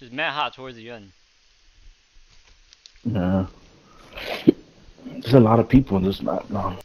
It's mad hot towards the end. Yeah. There's a lot of people in this map now.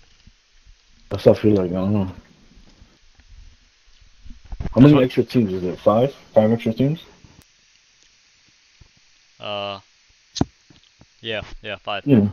That's how I feel like, I don't know. How many extra teams is it? Five? Five extra teams? Uh. Yeah, yeah, five. Yeah.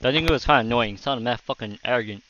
That nigga was kind of annoying. Sounded mad fucking arrogant.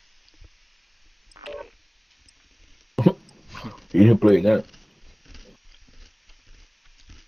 You didn't play that.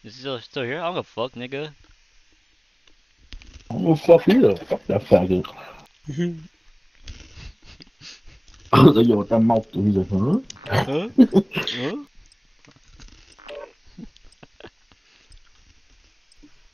Is he still, still here? I don't give a fuck, nigga. I don't know fuck either. Fuck that faggot. I was like, yo, with that mouth, he's like, huh? Huh? huh?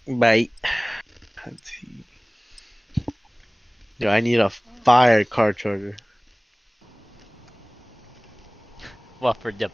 Bite. Let's see. Yo, I need a fire car charger. What for the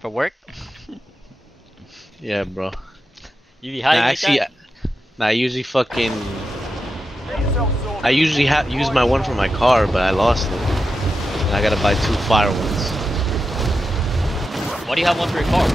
for work? Yeah, bro. You be Nah, like actually, that? I, nah, I usually fucking. I usually have use my one for my car, but I lost it. And I gotta buy two fire ones. Why do you have one for your car?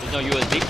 There's no USB.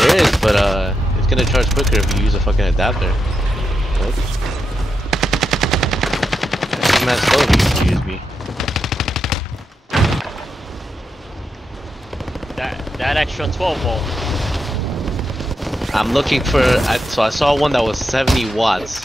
There is, but uh, it's gonna charge quicker if you use a fucking adapter. What? That's slow if you use USB. That extra 12 volt. I'm looking for. I, so I saw one that was 70 watts.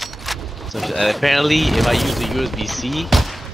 So apparently, if I use the USB-C,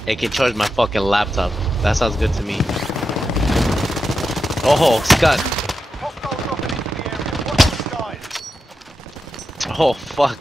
it can charge my fucking laptop. That sounds good to me. Oh, oh Scott. Oh fuck.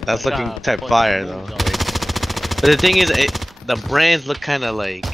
That's looking type fire though. But the thing is, it, the brands look kind of like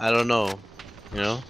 I don't know, you know.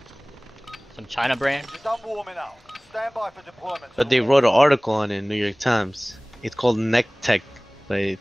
Some China brand. You're done warming up. Stand by for deployment. But they wrote an article on it in New York Times. It's called Neck Tech, but it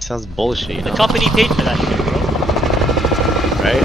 sounds bullshit, you The know? company paid for that shit, bro. Right?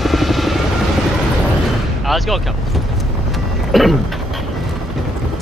Let's go, come.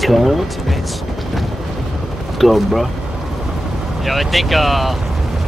Come, Teammates. go, bro. Yo, I think uh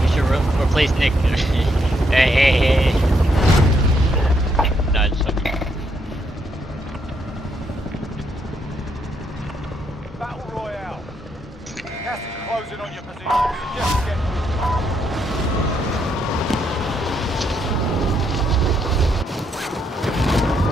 we should re replace Nick. hey, hey, hey. Gas is closing on your position. Suggest you get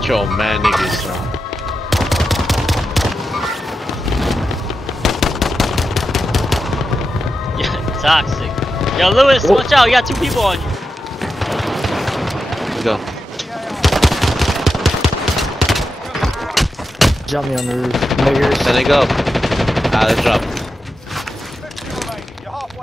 Yo, man, niggas. Yeah, toxic. Yo, Lewis, watch out! You got two people on you. Let's go. Jump me on the roof. Niggers. Then they go. Ah, let's drop.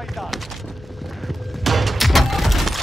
50 remaining. You're halfway done.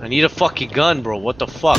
I need a fucking gun, bro. What the fuck?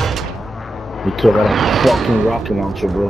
We took out a fucking rocket launcher, bro.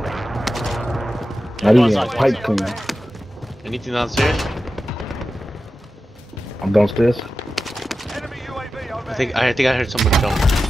Not even a pipe cleaner. Anything downstairs? I'm downstairs. Enemy UAV. I think I think I heard someone jump.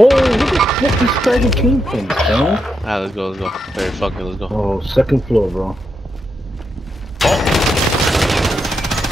Oh, where the fuck this faggot came from, man? Ah, let's go, let's go. Very fucking, let's go. Oh, second floor, bro.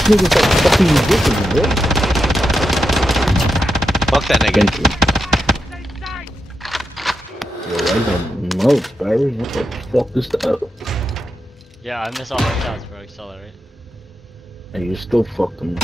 Niggas like fucking ridiculous, bro. Fuck that nigga. Thank you. Yo, I don't know, Barry. What the fuck is that? Yeah, I missed all my shots, bro. You saw that, right? And you still fucked him.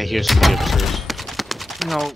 I think I hear somebody upstairs. No.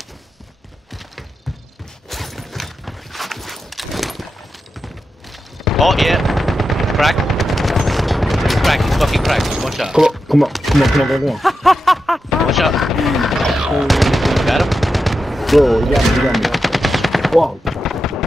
Oh yeah. Crack. Crack. He's fucking cracked. One shot. Come on, come on, come on, come on, come on. One shot. Got him. Bro, you got me, you got me. Whoa.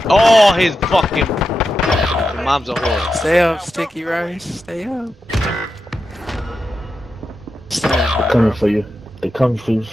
Oh, his fucking. Your mom's a whore. Stay up, Sticky Rice. Stay up. Stay up. They're coming for you the countries.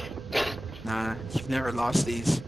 Nah, you've never lost these.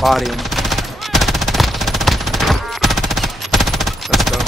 Body him. Let's go.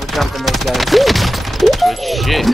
We're jumping those guys. Good shit.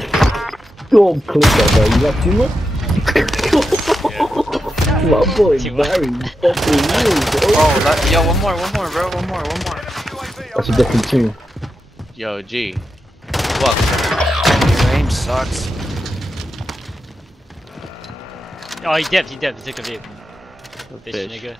Don't click that guy, you got too much? My boy Barry fucking. Oh, that, yo, one more, one more, bro, one more, one more. That's a different team. Yo, G. Fuck. Your aim sucks. Oh, he dipped. He dipped. He took a dip. Bitch, Bitch.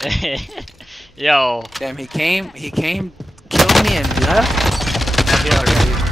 nigga. Yo. Damn, he came, he came, killed me and left.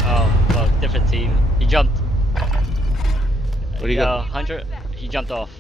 Oh, well, different team. He jumped. What do you got? 100. He jumped off.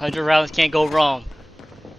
100 rounds can't go wrong.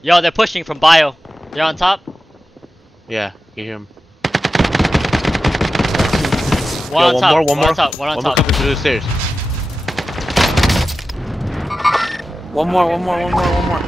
Yo, they're pushing from bio. They're on top. Yeah, you hear him. One Yo, on one top. more, one more. on top. One on One more top. coming through the stairs. One more, one more, one more, one more.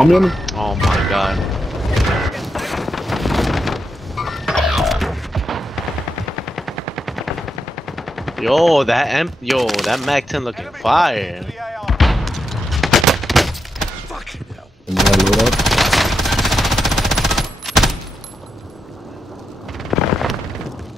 I'm in. Oh my god. Yo, that M yo, that Mac 10 looking fire. To the AR. And then I load up.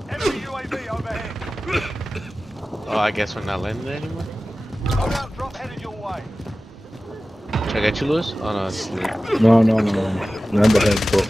Enemy UAV overhead. Oh, I guess we're not landing there anymore. Loadout drop headed your way. Should I get you, Lewis? Oh no, it's Lewis. No, no, no, no. Not the head, bro.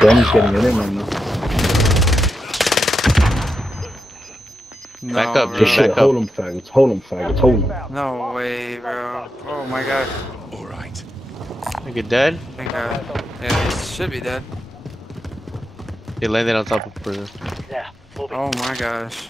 Danny's getting in right now. No, Back up, bro. Just G, shit, back hold up. them faggots, hold them faggots, hold them. No way, bro. Oh my god. Nigga dead? Thank god. Yeah, he should be dead. They landed on top of prison. Oh my gosh.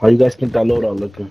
How you guys think that loadout looking?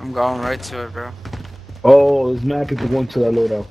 I'm going right to it, bro. Oh, there's mad people going to that loadout.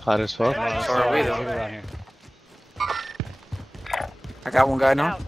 Hot as fuck. So are we, though. look around here. I got one guy now.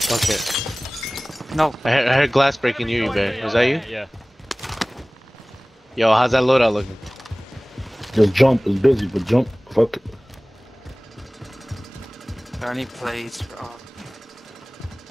Fuck it. No. I heard, I heard glass breaking near you, Bear. Is that you? Yeah. Yo, how's that loadout looking? Just jump, it's busy, but jump. Fuck it. I need plates, bro.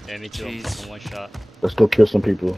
Yeah, me too. Jeez. In one shot. Let's go kill some people.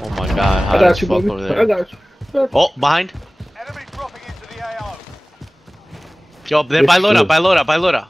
Oh my god, I hot got you, fuck baby. over I got you. Oh, behind. Enemy dropping into the AO. Yo, they're by Yes, loadout, sir. by loadout, by loadout.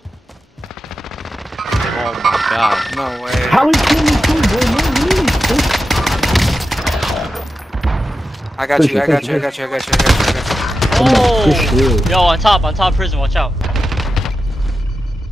Oh my god. No way. How he kill me too, bro? No, really? I got you, I got you, I got you, I got you, I got you, I got you. Push Oh! Yo, on top, on top prison, watch out.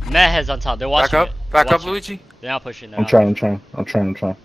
Mad heads on top, they're Back watching up, it. back They're up, watching. Luigi. They're not pushing, they're I'm trying, I'm trying, I'm trying, I'm trying.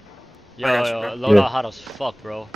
Yo, I got you, yo, bro. loadout Yeah. hot as fuck, bro.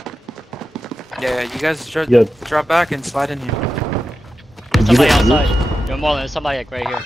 Yeah, yeah, you guys dro- Yeah. drop back and slide in here. There's Did you somebody get loot? outside. Yo, Marlon, there's somebody like right here.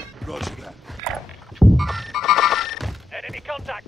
Enemy contact.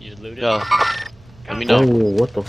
You just looted. Yo, let me Oh, what the?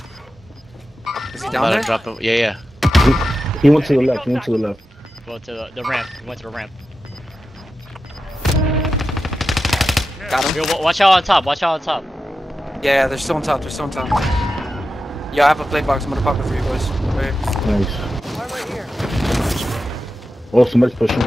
F- Is he down there? drop him. Yeah, yeah. he went to the left. He went to the left. Go to the, the ramp. He went to the ramp. Got him. Yo, watch out on top. Watch out on top. Yeah, yeah, they're still on top, they're still on top. Yo, I have a plate box, I'm gonna pop it for you boys. Wait. Nice. Why right here? Oh, somebody's pushing.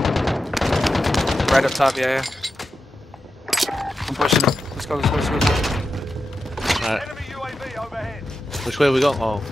Right up top, yeah, yeah. I'm pushing. Let's go, let's go, let's go. Let's go. Alright, Enemy UAV overhead. which way we go? Oh.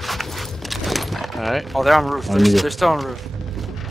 Alright. Oh, they're on roof. They're, they're still on roof.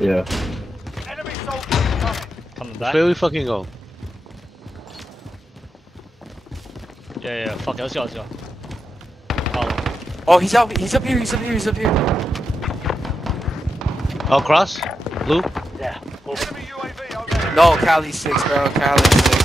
Yeah. Enemy soldiers incoming. Coming back. way we fucking go? Yeah, yeah, yeah. Fuck it. Let's go. Let's go. Follow. Oh, he's out. He's up here. He's up here. He's up here. Oh, cross? Blue? Enemy UAV overhead. No, Cali six, bro. Cali six.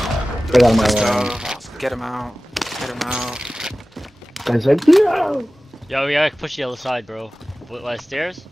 Bro. Get out of my Let's go. Get him out. Get him out. Guys like, yeah. Yo, we gotta push the other side, bro. What, what, stairs?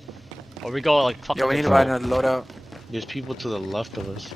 Or we go like fucking. Yo, we need to different- buy another loadout. There's people to the left of us.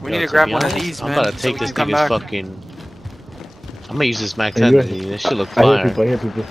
We Yo, need to grab be one of honest, these, I'm man. about to take we this can come nigga's fucking. I'm gonna use this Mac Hey, 10. you- dude. This shit look I hear fire. people. I hear people.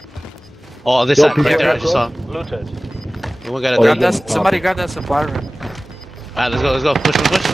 Oh, this Yo, side, right there. I just saw. up. him. We got a Oh, Grab yeah. thing. that. Somebody grab that supply room. Alright, let's go, let's go. Push, push, push.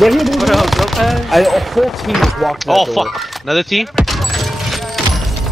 Right here, dude. What up, Lopez? I, a full team is walking Oh, out the door. fuck. Another team?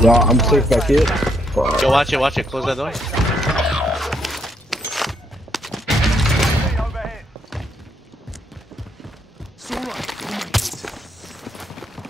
No, I'm safe back here. Fuck. Yo, watch it, watch it. Close that door.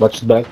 Watch the back.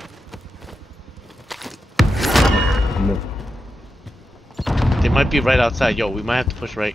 They might be right outside. Yo, we might have to push right.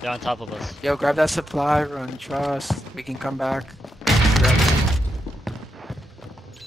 They're on top of us. Yo, grab that supply, run, trust. We can come back. Grab it.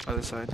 Other side.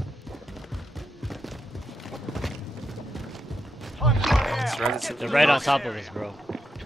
They're right on top of us, bro.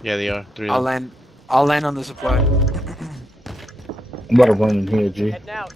Yeah, they are. Three. I'll them. land. I'll land on the supply. I'm about to run in here, G. Heading out.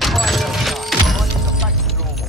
Fire outside. Conditions are back to normal.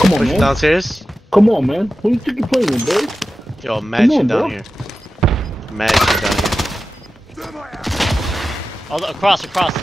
Come on, Push man. downstairs. Come on, man. Who you think you're playing with, bro? Yo, mad shit on, down bro. here. Mad shit down here. Oh, across, across.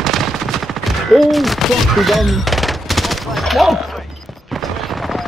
Oh, fuck, they got me. Whoa!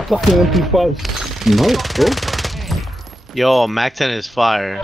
Fucking MP5. Nice, bro. Yo, Mac 10 is fire.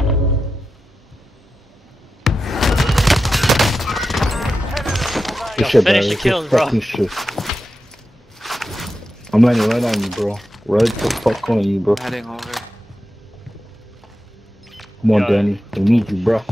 Good Yo, shit, finish bro. the kills, bro. fucking shit. I'm landing right on you, bro. Right the fuck on you, bro. Heading over. Come on, Yeah. Danny. We need you, bro.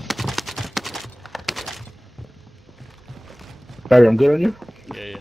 Barry, I'm good on you? Yeah, yeah.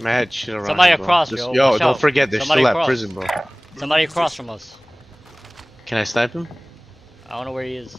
Mad shit around Somebody here, bro. across, Just- yo. Yo, Watch don't out. forget, they're Somebody still across. at prison, bro. Somebody across from us. Can I snipe him? I don't know where he is.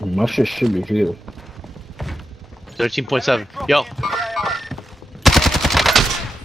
My shit should be here. 13.7. Yo,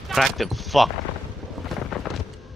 cracked him. Fuck.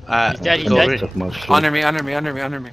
Uh, He's dead, he's dead. over here. Took my shit. Under me, under me, under me, under me.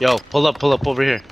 Yo, pull up, pull up over here.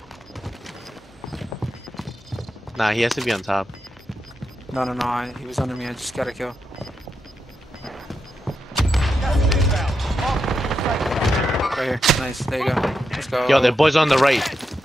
Nah, he has to be on top. No, no, no. I, he was under me. I just got a kill. Gas is inbound. Mark the new safe zone. Right here. Nice. There you go. Let's go. Yo, their boys on the right.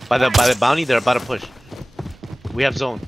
By the by the bounty, they're about to push. We have zone.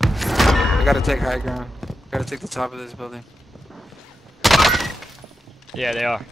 We gotta take high ground. Gotta take the top of this building. Yeah, they are.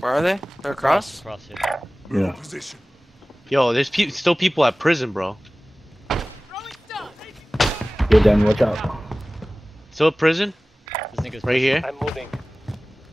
Where are they? They're across? Across here. Yeah. Yo, there's pe- still people at prison, bro. Yo, Danny, watch out. Still at prison? This nigga's Right here? I'm moving.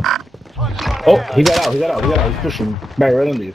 Oh, he got out, he got out, he got out. He's pushing. Barry, right under you.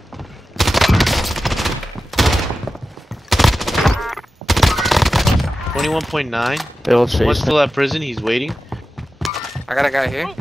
Twenty-one point nine. They'll One's chase still at prison. He's waiting. I got a guy here.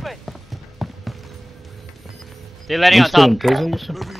They're landing He's on still in top. prison,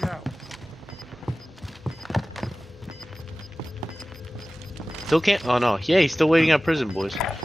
Still can't. Oh no. Yeah, he's still waiting at prison, boys. Gas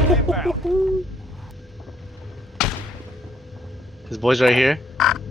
is inbound. His boys right here.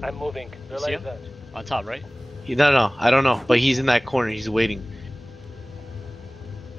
I'm moving. You see him? On top, right? He, no, no, I don't know, but he's in that corner. He's waiting.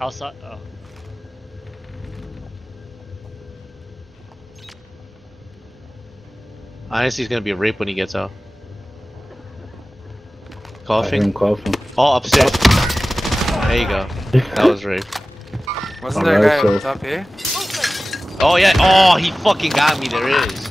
Outside. Oh. Honestly, he's gonna be a rape when he gets out. I hear Coughing. him coughing. Oh, upstairs. There you go. That was rape. Wasn't there a guy so- up top here? Oh yeah. Oh, he fucking got me. There is.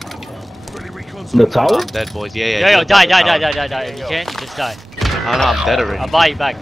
The tower? I'm dead, boys. Yeah, yeah. Yo, he yo, went die, die, die, die, die, die. If you can't, you just die. Oh no, I'm dead already. I'll buy you back.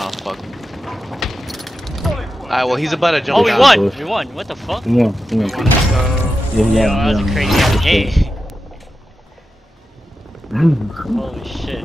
Oh fuck. Alright, well he's about to jump Oh, we down. won! Bush. We won. What the fuck? Come on, come on. So, Yeah, Yo, yeah, that was a crazy ass game. Holy shit.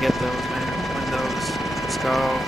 get those, man. Win those. Let's go.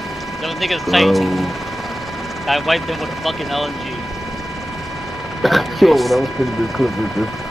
Those niggas Bro. tight. I wiped them with a fucking LMG. Yo, that was pretty good clip, Richard.